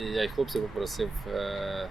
Я й хлопців попросив е,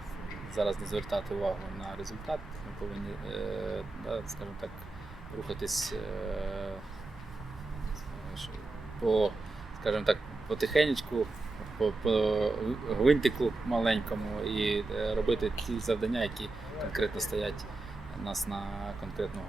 зараз не звертати увагу на результат. Ми повинні, е, скажімо так, рухатись е, по, скажімо так, потихенечку, по, по гвинтику маленькому і робити ті завдання, які конкретно стоять у нас на конкретного.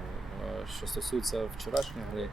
Що стосується вчорашньої гри,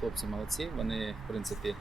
хлопці молодці, вони, в принципі,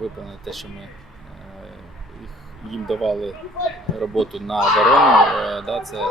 виконали те, що ми їм давали роботу на оборону. Е, Да, це, е,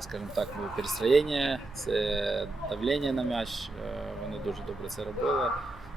скажімо так, перестроєння, це давлення на м'яч. Е, Вони дуже добре це робили.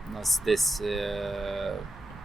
У нас десь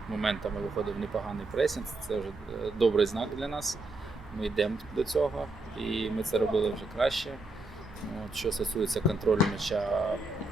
моментами виходив непоганий пресінг, це вже добрий знак для нас. Ми йдемо до цього, і ми це робили вже краще. От, що стосується контролю м'яча,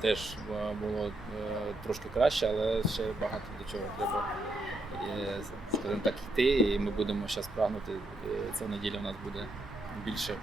теж було трошки краще, але ще багато до чого треба, скажімо так, йти. І ми будемо зараз прагнути. Ця неділя у нас буде більше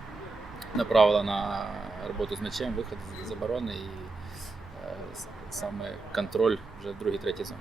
направлена на роботу з м'ячем, виход з оборони і е, саме контроль вже в другій третій зоні.